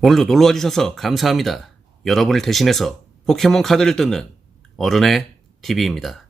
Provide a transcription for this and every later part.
오늘도 놀러와 주셔서 감사합니다. 여러분을 대신해서 포켓몬 카드를 뜯는 어른의 TV입니다.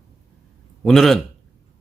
오늘은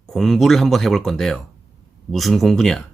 공부를 한번 해볼 건데요. 무슨 공부냐?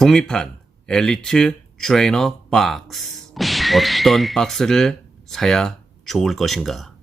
북미판 엘리트 트레이너 박스. 어떤 박스를 사야 좋을 것인가?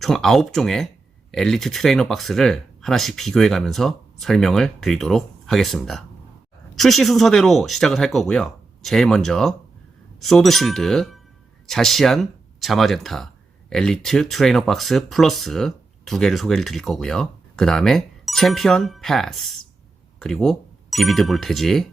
총 9종의 엘리트 트레이너 박스를 하나씩 비교해 가면서 설명을 드리도록 하겠습니다. 출시 순서대로 시작을 할 거고요. 제일 먼저 소드 실드, 자시안, 자마젠타, 엘리트 트레이너 박스 플러스 두 개를 소개를 드릴 거고요. 그 다음에 챔피언 패스, 그리고 비비드 볼테지,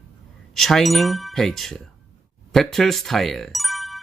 샤이닝 페이츠, 배틀 스타일,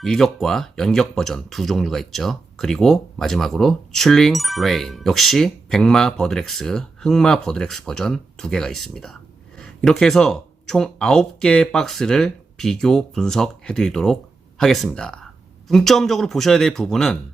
일격과 연격 버전 두 종류가 있죠. 그리고 마지막으로 칠링 레인 역시 백마 버드렉스, 흑마 버드렉스 버전 두 개가 있습니다. 이렇게 해서 총 9개의 박스를 비교 분석해 드리도록 하겠습니다. 중점적으로 보셔야 될 부분은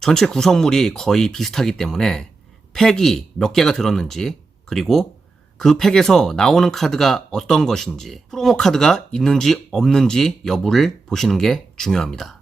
전체 구성물이 거의 비슷하기 때문에 팩이 몇 개가 들었는지 그리고 그 팩에서 나오는 카드가 어떤 것인지 프로모 카드가 있는지 없는지 여부를 보시는 게 중요합니다.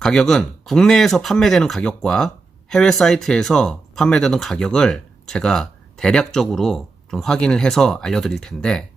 가격은 국내에서 판매되는 가격과 해외 사이트에서 판매되는 가격을 제가 대략적으로 좀 확인을 해서 알려드릴 텐데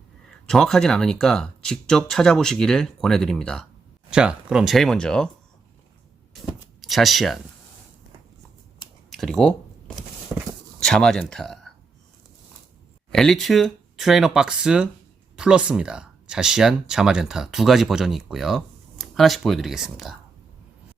정확하진 않으니까 직접 찾아보시기를 권해드립니다. 자, 그럼 제일 먼저 자시안 그리고 자마젠타 엘리트 트레이너 박스 플러스입니다. 자시안, 자마젠타 두 가지 버전이 있고요. 하나씩 보여드리겠습니다.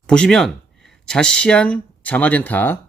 보시면 자시안, 자마젠타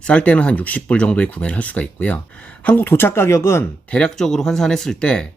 쌀 때는 한 60불 정도에 구매를 할 수가 있고요. 한국 도착 가격은 대략적으로 환산했을 때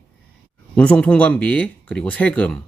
운송 통관비 그리고 세금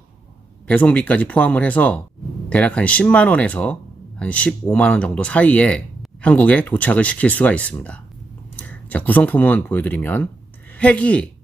배송비까지 포함을 해서 대략 한 10만 원에서 한 15만 원 정도 사이에 한국에 도착을 시킬 수가 있습니다. 자, 구성품은 보여드리면 팩이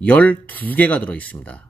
12개가 들어 있습니다.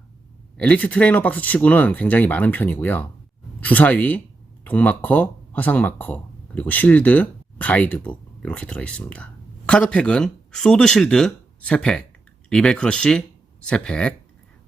엘리트 트레이너 박스 치고는 굉장히 많은 편이고요. 주사위, 동마커, 화상마커, 그리고 실드, 가이드북 이렇게 들어 있습니다. 카드팩은 소드 실드 3팩, 리벨 크러쉬 3팩,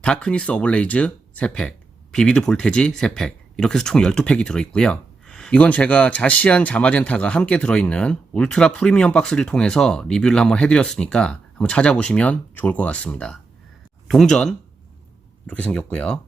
다크니스 어블레이즈 3팩, 비비드 볼테지 3팩 이렇게 해서 총 12팩이 들어 있고요. 이건 제가 자시안 자마젠타가 함께 들어있는 울트라 프리미엄 박스를 통해서 리뷰를 한번 해드렸으니까 한번 찾아보시면 좋을 것 같습니다. 동전 이렇게 생겼고요.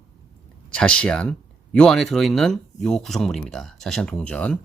자시안 요 안에 들어있는 요 구성물입니다. 자시안 동전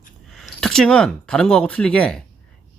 특징은 다른 거하고 틀리게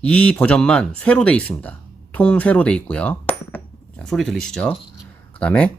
이 버전만 쇠로 돼 있습니다. 통 쇠로 돼 있고요. 자, 소리 들리시죠? 그 다음에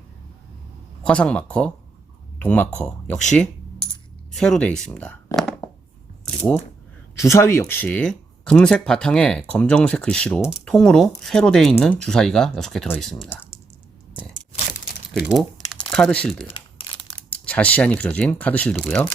화상 마커, 동 마커 역시 쇠로 되어 있습니다. 그리고 주사위 역시 금색 바탕에 검정색 글씨로 통으로 쇠로 되어 있는 주사위가 6개 들어 있습니다. 네. 그리고 카드 실드. 자시안이 그려진 카드 실드고요.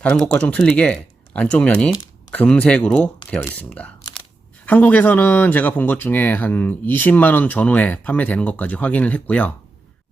다른 것과 좀 틀리게 안쪽 면이 금색으로 되어 있습니다. 한국에서는 제가 본 것 중에 한 20만원 전후에 판매되는 것까지 확인을 했고요.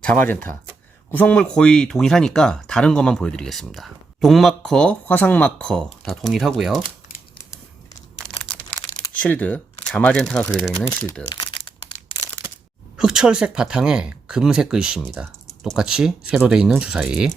자마젠타. 구성물 거의 동일하니까 다른 것만 보여드리겠습니다. 동마커, 화상마커 다 동일하고요. 실드, 자마젠타가 그려져 있는 실드. 흑철색 바탕에 금색 글씨입니다. 똑같이 새로 되어 있는 주사위.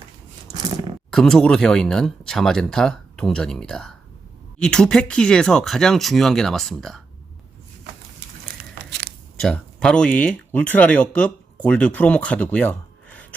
금속으로 되어 있는 자마젠타 동전입니다. 이 두 패키지에서 가장 중요한 게 남았습니다. 자, 바로 이 울트라 레어급 골드 프로모 카드고요.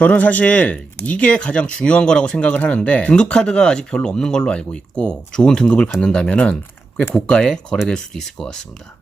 저는 사실 이게 가장 중요한 거라고 생각을 하는데 등급 카드가 아직 별로 없는 걸로 알고 있고 좋은 등급을 받는다면은 꽤 고가에 거래될 수도 있을 것 같습니다.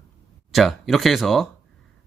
자, 이렇게 해서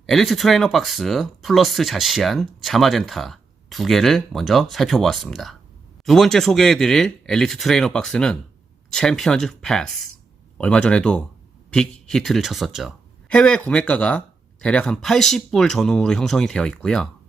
엘리트 트레이너 박스 플러스 자시안 자마젠타 두 개를 먼저 살펴보았습니다. 두 번째 소개해드릴 엘리트 트레이너 박스는 챔피언즈 패스. 얼마 전에도 빅 히트를 쳤었죠. 해외 구매가가 대략 한 80불 전후로 형성이 되어 있고요.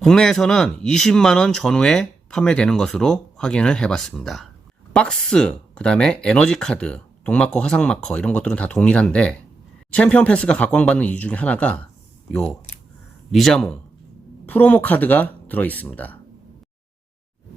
국내에서는 20만원 전후에 판매되는 것으로 확인을 해봤습니다. 박스, 그 다음에 에너지 카드, 동마커, 화상마커 이런 것들은 다 동일한데 챔피언 패스가 각광받는 이유 중에 하나가 요 리자몽 프로모 카드가 들어 있습니다.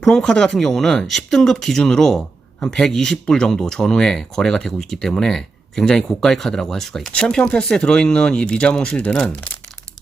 프로모 카드 같은 경우는 10등급 기준으로 한 120불 정도 전후에 거래가 되고 있기 때문에 굉장히 고가의 카드라고 할 수가 있죠. 챔피언 패스에 들어있는 이 리자몽 실드는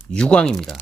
유광입니다.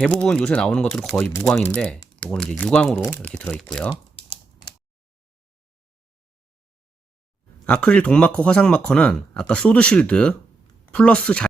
대부분 요새 나오는 것들은 거의 무광인데 요거는 이제 유광으로 이렇게 들어있고요. 아크릴 동마커 화상 마커는 아까 소드 실드 플러스 자...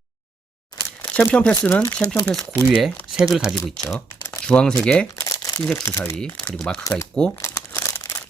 챔피언 패스는 챔피언 패스 고유의 색을 가지고 있죠. 주황색에 흰색 주사위 그리고 마크가 있고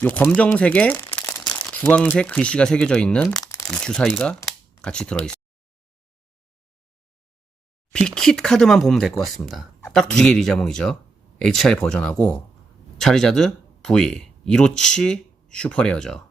요 검정색에 주황색 글씨가 새겨져 있는 이 주사위가 같이 들어있습니다. 빅킷 카드만 보면 될 것 같습니다. 딱 두 개의 리자몽이죠. HR 버전하고 차리자드 V, 이로치 슈퍼레어죠.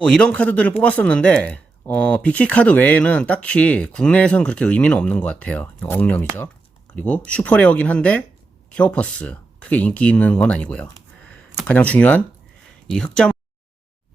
뭐 이런 카드들을 뽑았었는데 어, 빅킷 카드 외에는 딱히 국내에선 그렇게 의미는 없는 것 같아요. 억념이죠. 그리고 슈퍼레어긴 한데 케어퍼스 크게 인기 있는 건 아니고요. 가장 중요한 이 흑자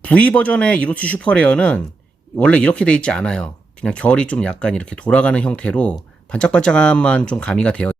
V 버전의 이로치 슈퍼레어는 원래 이렇게 돼 있지 않아요. 그냥 결이 좀 약간 이렇게 돌아가는 형태로 반짝반짝함만 좀 가미가 되어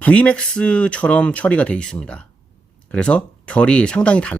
VMAX처럼 처리가 되어 있습니다. 그래서 결이 상당히 달라.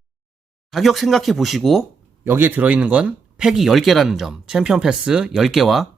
가격 생각해 보시고 여기에 들어있는 건 팩이 10개라는 점, 챔피언 패스 10개와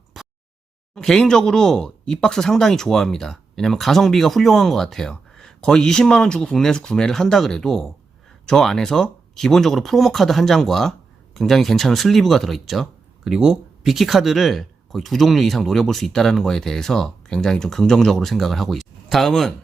개인적으로 이 박스 상당히 좋아합니다. 왜냐면 가성비가 훌륭한 것 같아요. 거의 20만원 주고 국내에서 구매를 한다 그래도 저 안에서 기본적으로 프로모 카드 한 장과 굉장히 괜찮은 슬리브가 들어있죠. 그리고 비키 카드를 거의 두 종류 이상 노려볼 수 있다는 거에 대해서 굉장히 좀 긍정적으로 생각을 하고 있습니다. 다음은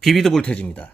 비비드 볼테지입니다.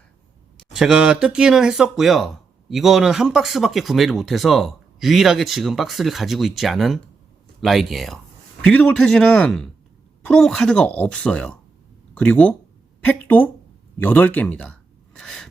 제가 뜯기는 했었고요. 이거는 한 박스밖에 구매를 못해서 유일하게 지금 박스를 가지고 있지 않은 라인이에요. 비비드 볼테지는 프로모 카드가 없어요. 그리고 팩도 8개입니다.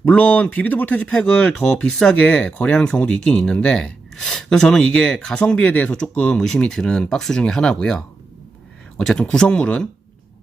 물론 비비드 볼테지 팩을 더 비싸게 거래하는 경우도 있긴 있는데 그래서 저는 이게 가성비에 대해서 조금 의심이 드는 박스 중에 하나고요. 어쨌든 구성물은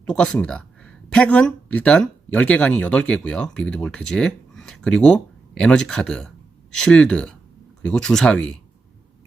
똑같습니다. 팩은 일단 10개가 아닌 8개고요. 비비드 볼테지. 그리고 에너지 카드, 실드, 그리고 주사위,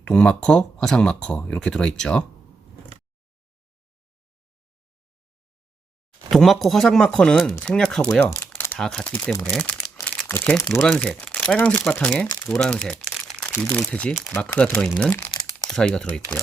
동마커, 화상마커 이렇게 들어있죠. 동마커, 화상마커는 생략하고요. 다 같기 때문에 이렇게 노란색, 빨간색 바탕에 노란색 비비드 볼테지 마크가 들어있는 주사위가 들어있고요.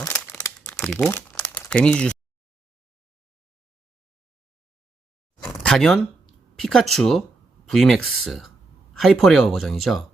그리고 데미지 단연 피카츄 VMAX 하이퍼레어 버전이죠.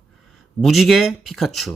무지개 피카츄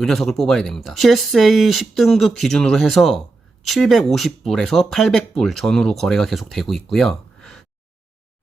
요 녀석을 뽑아야 됩니다. CSA 10등급 기준으로 해서 750불에서 800불 전후로 거래가 계속 되고 있고요.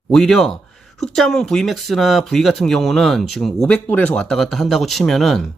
오히려 흑자몽 VMAX나 V 같은 경우는 지금 500불에서 왔다 갔다 한다고 치면은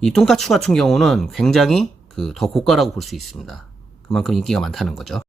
이 똥카츄 같은 경우는 굉장히 그 더 고가라고 볼 수 있습니다. 그만큼 인기가 많다는 거죠.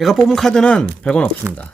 제가 뽑은 카드는 별건 없습니다.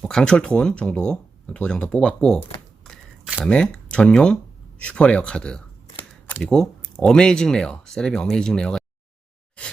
뭐 강철톤 정도 두어 정도 뽑았고 그 다음에 전용 슈퍼레어 카드. 그리고 어메이징 레어 세레비 어메이징 레어가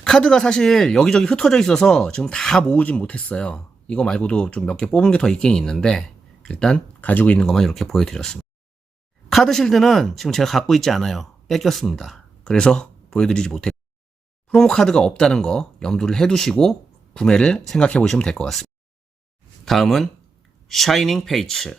카드가 사실 여기저기 흩어져 있어서 지금 다 모으진 못했어요. 이거 말고도 좀 몇 개 뽑은 게 더 있긴 있는데 일단 가지고 있는 것만 이렇게 보여드렸습니다. 카드 실드는 지금 제가 갖고 있지 않아요. 뺏겼습니다. 그래서 보여드리지 못했고 프로모 카드가 없다는 거 염두를 해두시고 구매를 생각해 보시면 될 것 같습니다 다음은 샤이닝 페이츠.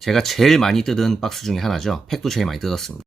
제가 제일 많이 뜯은 박스 중에 하나죠. 팩도 제일 많이 뜯었습니다.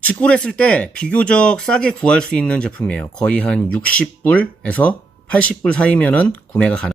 직구를 했을 때 비교적 싸게 구할 수 있는 제품이에요. 거의 한 60불에서 80불 사이면은 구매가 가능.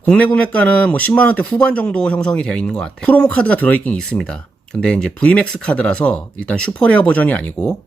국내 구매가는 뭐 10만원대 후반 정도 형성이 되어 있는 것 같아요. 프로모 카드가 들어있긴 있습니다. 근데 이제 VMAX 카드라서 일단 슈퍼레어 버전이 아니고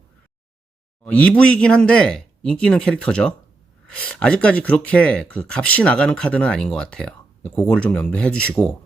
어, EV이긴 한데 인기 있는 캐릭터죠. 아직까지 그렇게 그 값이 나가는 카드는 아닌 것 같아요. 그거를 좀 염두해 주시고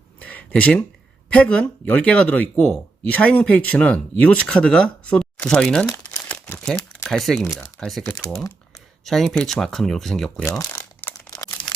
대신 팩은 10개가 들어있고 이 샤이닝 페이츠는 이로치 카드가 쏘 주사위는 이렇게 갈색입니다. 갈색 계통 샤이닝 페이츠 마크는 이렇게 생겼고요.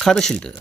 카드 실드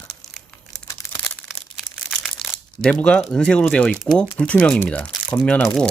내부가 은색으로 되어 있고 불투명입니다. 겉면하고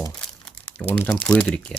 이거는 좀 보여드릴게요.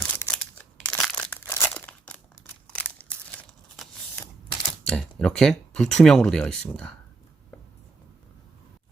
네, 이렇게 불투명으로 되어 있습니다.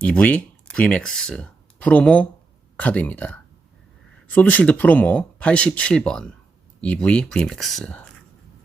EV VMAX 프로모 카드입니다. 소드실드 프로모 87번 EV VMAX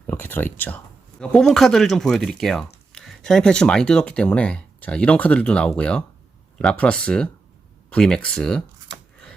이렇게 들어있죠. 뽑은 카드를 좀 보여드릴게요. 샤인 패치 많이 뜯었기 때문에 자 이런 카드들도 나오고요. 라플라스 VMAX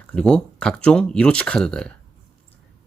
그리고 각종 이로치 카드들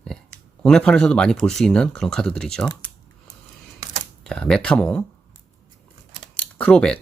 네, 국내판에서도 많이 볼 수 있는 그런 카드들이죠. 자, 메타몽, 크로벳,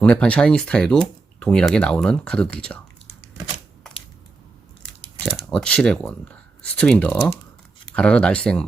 국내판 샤이니스타에도 동일하게 나오는 카드들이죠. 자, 어치레곤, 스트린더, 가라르 날생마,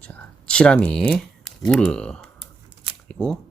자, 치라미, 우르, 그리고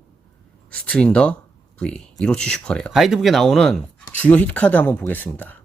스트린더 V, 이로치 슈퍼레어. 가이드북에 나오는 주요 히트 카드 한번 보겠습니다.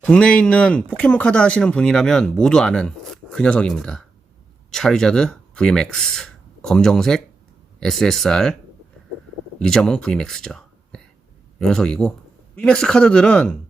국내에 있는 포켓몬 카드 하시는 분이라면 모두 아는 그 녀석입니다. 차리자드 VMAX, 검정색 SSR, 리자몽 VMAX죠. 네, 이 녀석이고 VMAX 카드들은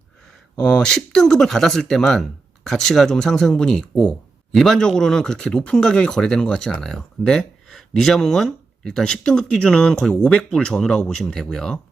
어, 10등급을 받았을 때만 가치가 좀 상승분이 있고 일반적으로는 그렇게 높은 가격에 거래되는 것 같진 않아요. 근데 리자몽은 일단 10등급 기준은 거의 500불 전후라고 보시면 되고요.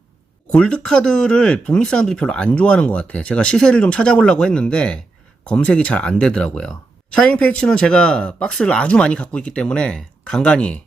골드 카드를 북미 사람들이 별로 안 좋아하는 것 같아요. 제가 시세를 좀 찾아보려고 했는데 검색이 잘 안 되더라고요. 샤이닝 페이치는 제가 박스를 아주 많이 갖고 있기 때문에 간간히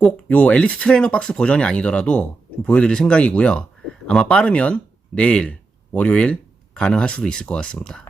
꼭 요 엘리트 트레이너 박스 버전이 아니더라도 좀 보여드릴 생각이고요. 아마 빠르면 내일, 월요일 가능할 수도 있을 것 같습니다.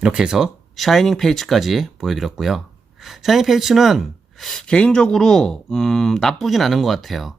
이렇게 해서 샤이닝 페이치까지 보여드렸고요. 샤이닝 페이치는 개인적으로 음, 나쁘진 않은 것 같아요.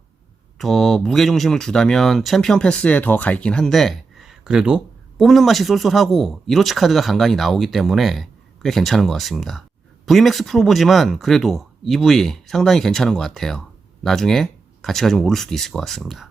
저 무게 중심을 주다면 챔피언 패스에 더 가 있긴 한데 그래도 뽑는 맛이 쏠쏠하고 이로치 카드가 간간히 나오기 때문에 꽤 괜찮은 것 같습니다. VMAX 프로보지만 그래도 EV 상당히 괜찮은 것 같아요. 나중에 가치가 좀 오를 수도 있을 것 같습니다.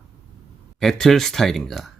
배틀 스타일입니다.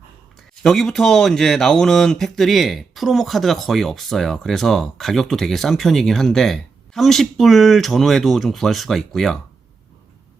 여기부터 이제 나오는 팩들이 프로모 카드가 거의 없어요. 그래서 가격도 되게 싼 편이긴 한데 30불 전후에도 좀 구할 수가 있고요.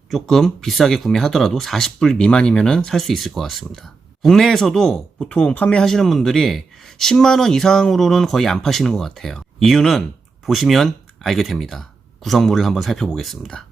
조금 비싸게 구매하더라도 40불 미만이면은 살 수 있을 것 같습니다. 국내에서도 보통 판매하시는 분들이 10만원 이상으로는 거의 안 파시는 것 같아요. 이유는 보시면 알게 됩니다. 구성물을 한번 살펴보겠습니다.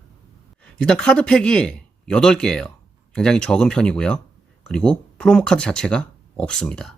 일단 카드팩이 8개예요. 굉장히 적은 편이고요. 그리고 프로모 카드 자체가 없습니다.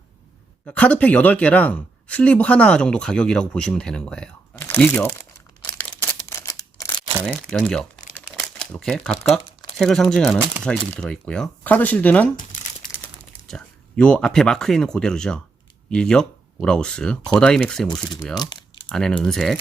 그러니까 카드팩 8개랑 슬리브 하나 정도 가격이라고 보시면 되는 거예요. 일격, 그 다음에 연격, 이렇게 각각 색을 상징하는 주사위들이 들어있고요. 카드 실드는 자, 요 앞에 마크에 있는 그대로죠. 일격 우라우스 거다이맥스의 모습이고요. 안에는 은색.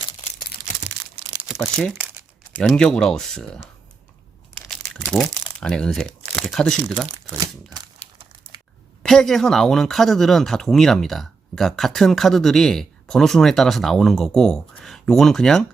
똑같이 연격 우라우스 그리고 안에 은색 이렇게 카드 실드가 들어있습니다. 팩에서 나오는 카드들은 다 동일합니다. 그러니까 같은 카드들이 번호 순서에 따라서 나오는 거고 요거는 그냥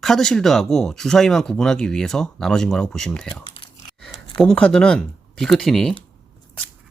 카드 실드하고 주사위만 구분하기 위해서 나눠진 거라고 보시면 돼요. 뽑은 카드는 비크티니,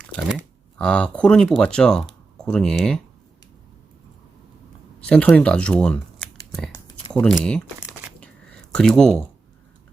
그 다음에, 아, 코르니 뽑았죠? 코르니. 센터링도 아주 좋은, 네, 코르니. 그리고,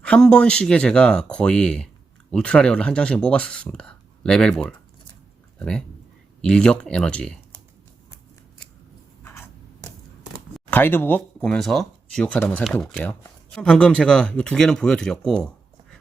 한 번씩에 제가 거의 울트라 레어를 한 장씩 뽑았었습니다. 레벨볼. 그 다음에, 일격 에너지. 가이드북 보면서 주요 카드 한번 살펴볼게요. 방금 제가 이 두 개는 보여드렸고,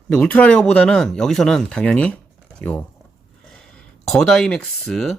근데 울트라 레어보다는 여기서는 당연히 요 거다이맥스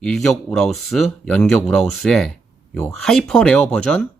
일격 우라우스, 연격 우라우스의 요 하이퍼 레어 버전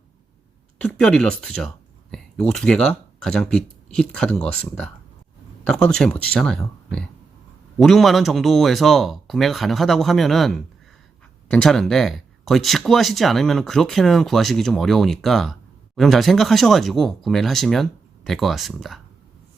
특별 일러스트죠. 네, 요거 두 개가 가장 빅 힛 카드인 것 같습니다. 딱 봐도 제일 멋지잖아요. 네. 5, 6만원 정도에서 구매가 가능하다고 하면은 괜찮은데 거의 직구하시지 않으면 그렇게는 구하시기 좀 어려우니까 좀 잘 생각하셔가지고 구매를 하시면 될 것 같습니다.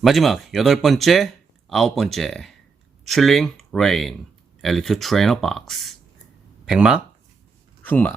마지막 여덟 번째, 아홉 번째 칠링 레인 엘리트 트레이너 박스 백마, 흑마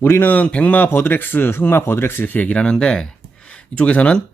우리는 백마 버드렉스, 흑마 버드렉스 이렇게 얘기를 하는데 이쪽에서는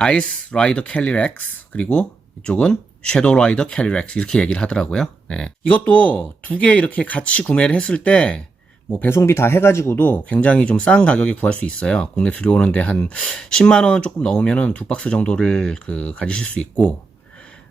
아이스 라이더 캘리렉스 그리고 이쪽은 섀도우 라이더 캘리렉스 이렇게 얘기를 하더라고요. 네. 이것도 두 개 이렇게 같이 구매를 했을 때 뭐 배송비 다 해가지고도 굉장히 좀 싼 가격에 구할 수 있어요. 국내 들여오는데 한 10만 원 조금 넣으면은 두 박스 정도를 그 가지실 수 있고.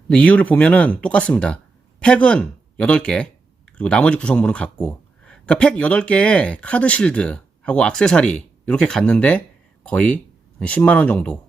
근데 이유를 보면은 똑같습니다. 팩은 8개 그리고 나머지 구성물은 같고. 그러니까 팩 8개에 카드 실드하고 악세사리 이렇게 갔는데 거의 10만 원 정도.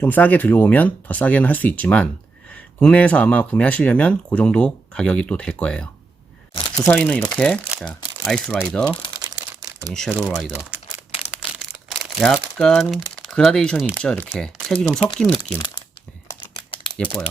네. 좀 싸게 들여오면 더 싸게는 할 수 있지만 국내에서 아마 구매하시려면 그 정도 가격이 또 될 거예요. 자, 주사위는 이렇게 자, 아이스 라이더, 여기 섀도우 라이더. 약간 그라데이션이 있죠, 이렇게 색이 좀 섞인 느낌. 네, 예뻐요.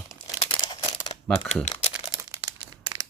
마크.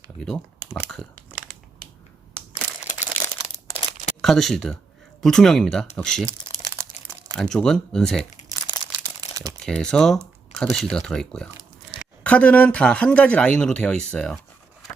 여기도 마크. 카드 실드. 불투명입니다, 역시. 안쪽은 은색. 이렇게 해서 카드 실드가 들어있고요. 카드는 다 한 가지 라인으로 되어 있어요.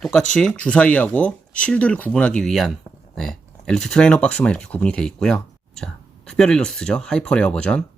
똑같이 주사위하고 실드를 구분하기 위한 네, 엘리트 트레이너 박스만 이렇게 구분이 되어 있고요. 자, 특별 일러스트죠. 하이퍼레어 버전.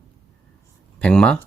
백마,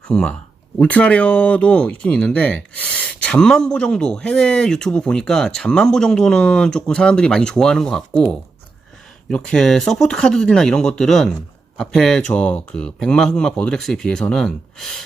흑마. 울트라레어도 있긴 있는데 잠만보 정도 해외 유튜브 보니까 잠만보 정도는 조금 사람들이 많이 좋아하는 것 같고 이렇게 서포트 카드들이나 이런 것들은 앞에 저 그 백마 흑마 버드렉스에 비해서는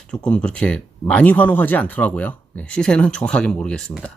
조금 그렇게 많이 환호하지 않더라고요. 네, 시세는 정확하게 모르겠습니다.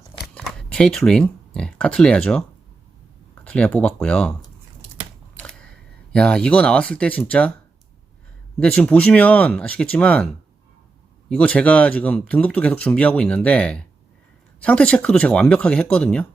케이틀린, 네, 카틀레아죠. 카틀레아 뽑았고요. 야 이거 나왔을 때 진짜 근데 지금 보시면 아시겠지만 이거 제가 지금 등급도 계속 준비하고 있는데 상태 체크도 제가 완벽하게 했거든요.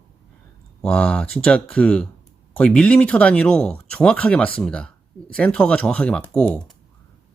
와, 진짜 그 거의 밀리미터 단위로 정확하게 맞습니다. 센터가 정확하게 맞고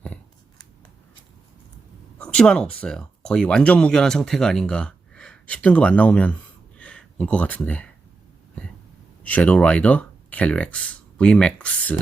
네. 흠집 하나 없어요. 거의 완전 무결한 상태가 아닌가. 10등급 안 나오면 울것 같은데. 네. 섀도우 라이더 캘리렉스 VMAX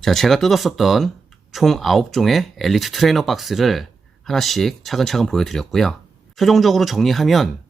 자, 제가 뜯었었던 총 9종의 엘리트 트레이너 박스를 하나씩 차근차근 보여드렸고요. 최종적으로 정리하면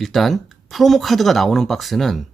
일단 프로모 카드가 나오는 박스는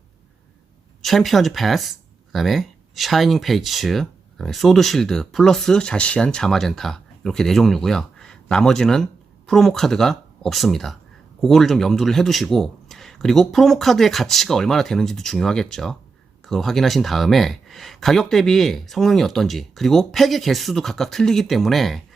챔피언즈 패스, 그 다음에 샤이닝 페이츠, 소드 실드, 플러스 자시안 자마젠타 이렇게 네 종류고요. 나머지는 프로모 카드가 없습니다. 그거를 좀 염두를 해두시고 그리고 프로모 카드의 가치가 얼마나 되는지도 중요하겠죠. 그걸 확인하신 다음에 가격 대비 성능이 어떤지 그리고 팩의 개수도 각각 틀리기 때문에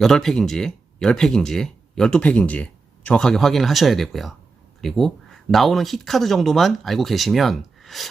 8팩인지 10팩인지 12팩인지 정확하게 확인을 하셔야 되고요. 그리고 나오는 힛 카드 정도만 알고 계시면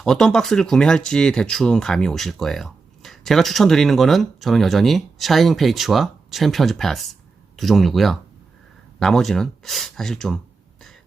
어떤 박스를 구매할지 대충 감이 오실 거예요. 제가 추천드리는 거는 저는 여전히 샤이닝 페이츠와 챔피언즈 패스 두 종류고요. 나머지는 사실 좀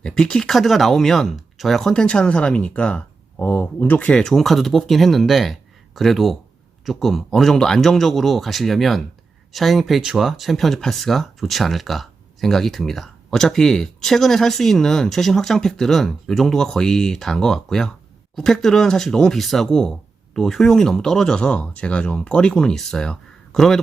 네, 빅히 카드가 나오면 저야 컨텐츠 하는 사람이니까 어, 운 좋게 좋은 카드도 뽑긴 했는데 그래도 조금 어느 정도 안정적으로 가시려면 샤이닝 페이츠와 챔피언즈 패스가 좋지 않을까 생각이 듭니다. 어차피 최근에 살 수 있는 최신 확장팩들은 이 정도가 거의 다인 것 같고요. 구팩들은 사실 너무 비싸고 또 효용이 너무 떨어져서 제가 좀 꺼리고는 있어요. 그럼에도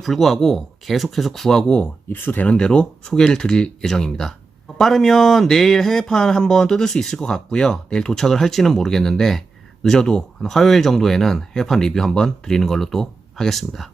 불구하고 계속해서 구하고 입수되는 대로 소개를 드릴 예정입니다. 빠르면 내일 해외판 한번 뜯을 수 있을 것 같고요. 내일 도착을 할지는 모르겠는데 늦어도 한 화요일 정도에는 해외판 리뷰 한번 드리는 걸로 또 하겠습니다.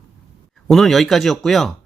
오늘은 여기까지였고요.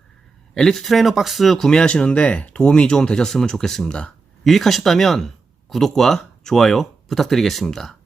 엘리트 트레이너 박스 구매하시는데 도움이 좀 되셨으면 좋겠습니다. 유익하셨다면 구독과 좋아요 부탁드리겠습니다.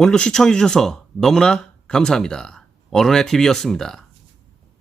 오늘도 시청해주셔서 너무나 감사합니다. 어른의 TV였습니다.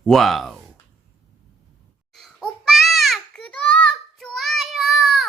와우.